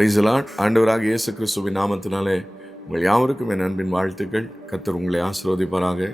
பிரைசலாட் ஆண்டவராக இயேசு கிறிஸ்துவின் நாமத்தினாலே உங்கள் யாவருக்கும் என் அன்பின் வாழ்த்துக்கள். கத்தர் உங்களை ஆசீர்வதிப்பாராக.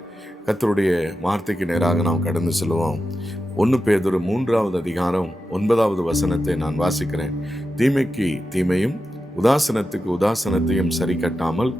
கத்தருடைய வார்த்தைக்கு நேராக நாம் கடந்து செல்வோம். ஒன்று பேதொரு மூன்றாவது அதிகாரம் ஒன்பதாவது வசனத்தை நான் வாசிக்கிறேன். தீமைக்கு தீமையும் உதாசனத்துக்கு உதாசனத்தையும் சரி கட்டாமல்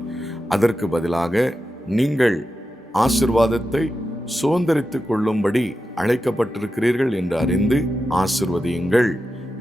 அதற்கு பதிலாக நீங்கள் ஆசிர்வாதத்தை சுதந்திரித்து கொள்ளும்படி அழைக்கப்பட்டிருக்கிறீர்கள் என்று அறிந்து ஆசிர்வதியுங்கள்.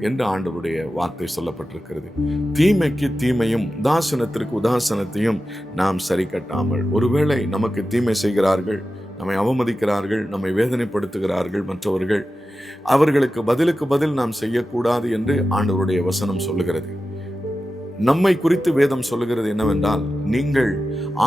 என்று ஆண்டவருடைய வார்த்தை சொல்லப்பட்டிருக்கிறது. தீமைக்கு தீமையும் உதாசனத்திற்கு உதாசனத்தையும் நாம் சரி கட்டாமல் ஒருவேளை நமக்கு தீமை செய்கிறார்கள் நம்மை அவமதிக்கிறார்கள் நம்மை வேதனைப்படுத்துகிறார்கள் மற்றவர்கள் அவர்களுக்கு பதிலுக்கு பதில் நாம் செய்யக்கூடாது என்று ஆண்டவருடைய வசனம் சொல்லுகிறது. நம்மை குறித்து வேதம் சொல்லுகிறது என்னவென்றால் நீங்கள்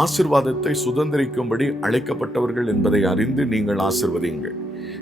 ஆசிர்வாதத்தை சுதந்திரிக்கும்படி அழைக்கப்பட்டவர்கள் என்பதை அறிந்து நீங்கள் ஆசிர்வதியுங்கள்.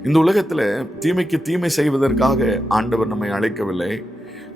இந்த உலகத்துல தீமைக்கு தீமை செய்வதற்காக ஆண்டவர் நம்மை அழைக்கவில்லை.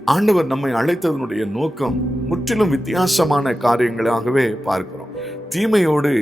ஆண்டவர் நம்மை அழைத்ததனுடைய நோக்கம் முற்றிலும் வித்தியாசமான காரியங்களாகவே பார்க்கிறோம். தீமையோடு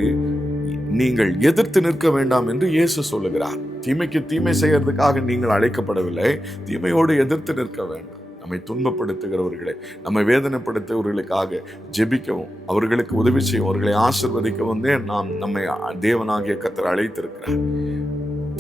நீங்கள் எதிர்த்து நிற்க வேண்டாம் என்று இயேசு சொல்லுகிறார். தீமைக்கு தீமை செய்யறதுக்காக நீங்கள் அழைக்கப்படவில்லை. தீமையோடு எதிர்த்து நிற்க வேண்டாம். நம்மை துன்பப்படுத்துகிறவர்களை நம்மை வேதனைப்படுத்துகிறவர்களுக்காக ஜெபிக்கவும். அவர்களுக்கு உதவி செய்யும் அவர்களை ஆசிர்வதிக்கவும் தான் நாம் நம்மை தேவனாகிய கத்தர் அழைத்திருக்கிறார்.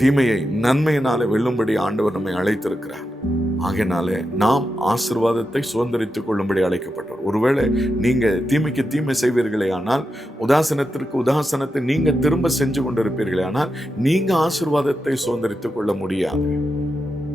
தீமையை நன்மையினாலே வெல்லும்படி ஆண்டவர் நம்மை அழைத்திருக்கிறார். ஆகையினாலே நாம் ஆசிர்வாதத்தை சுதந்திரித்துக் கொள்ளும்படி அழைக்கப்பட்டோம் ஒருவேளை நீங்க தீமைக்கு தீமை செய்வீர்களே ஆனால் உதாசனத்திற்கு உதாசனத்தை நீங்க திரும்ப செஞ்சு கொண்டிருப்பீர்களே ஆனால் நீங்க ஆசிர்வாதத்தை சுதந்திரித்துக் கொள்ள முடியாது.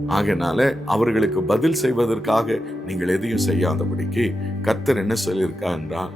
ஆகையினால அவர்களுக்கு பதில் செய்வதற்காக நீங்கள் எதையும் செய்யாதபடிக்கு கர்த்தர் என்ன சொல்லியிருக்கா என்றால்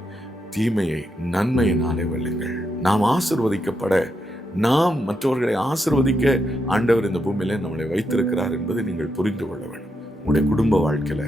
தீமையை நன்மையினாலே வெல்லுங்கள். நாம் ஆசிர்வதிக்கப்பட நாம் மற்றவர்களை ஆசிர்வதிக்க ஆண்டவர் இந்த பூமியில நம்மளை வைத்திருக்கிறார் என்பதை நீங்கள் புரிந்து கொள்ள வேண்டும். உங்களுடைய குடும்ப வாழ்க்கையில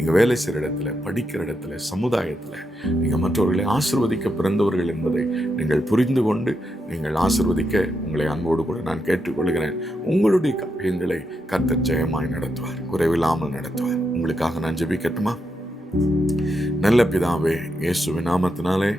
நீங்கள் வேலை செய்கிற இடத்துல படிக்கிற இடத்துல சமுதாயத்தில் நீங்கள் மற்றவர்களை ஆசிர்வதிக்க பிறந்தவர்கள் என்பதை நீங்கள் புரிந்து கொண்டு நீங்கள் ஆசிர்வதிக்க உங்களை அன்போடு கூட நான் கேட்டுக்கொள்கிறேன். உங்களுடைய காரியங்களை கர்த்தர் ஜெயமாய் நடத்துவார் குறைவில்லாமல் நடத்துவார். உங்களுக்காக நான் ஜெபிக்கட்டுமா? நல்ல பிதாவே இயேசுவின் நாமத்தினாலே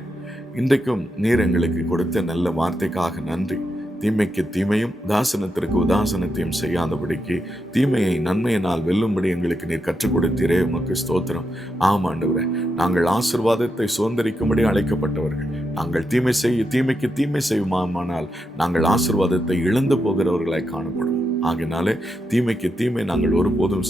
இன்றைக்கும் நீர் எங்களுக்கு கொடுத்த நல்ல வார்த்தைக்காக நன்றி. தீமைக்கு தீமையும் உதாசனத்திற்கு உதாசனத்தையும் செய்யாதபடிக்கு தீமையை நன்மையினால் வெல்லும்படி எங்களுக்கு நீர் கற்றுக் கொடுத்தீரே. உமக்கு ஸ்தோத்திரம். ஆம் ஆண்டவரே. நாங்கள் ஆசிர்வாதத்தை சுதந்திரிக்கும்படி அழைக்கப்பட்டவர்கள். நாங்கள் தீமை செய்ய தீமைக்கு தீமை செய்யுமாமானால் நாங்கள் ஆசிர்வாதத்தை இழந்து போகிறவர்களாய் காணப்படும். ஆகினாலே தீமைக்கு தீமை நாங்கள் ஒருபோதும்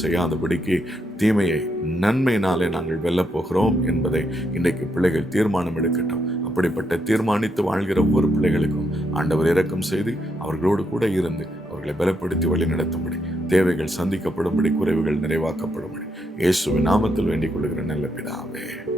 செய்யாதபடிக்கு தீமையை நன்மையினாலே நாங்கள் வெல்லப் போகிறோம் என்பதை இன்றைக்கு பிள்ளைகள் தீர்மானம் எடுக்கட்டும். அப்படிப்பட்ட தீர்மானித்து வாழ்கிற ஒவ்வொரு பிள்ளைகளுக்கும் ஆண்டவர் இரக்கம் செய்து அவர்களோடு கூட இருந்து அவர்களை பலப்படுத்தி வழி நடத்தும்படி தேவைகள் சந்திக்கப்படும்படி குறைவுகள் நிறைவாக்கப்படும்படி இயேசுவின் நாமத்தில் வேண்டிக் கொள்கிற நல்ல பிதாவே.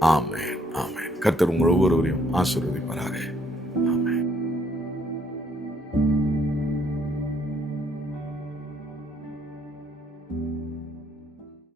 ஆமேன் ஆமேன். கர்த்தர் உங்கள் ஒவ்வொருவரையும் ஆசீர்வதிப்பாராக.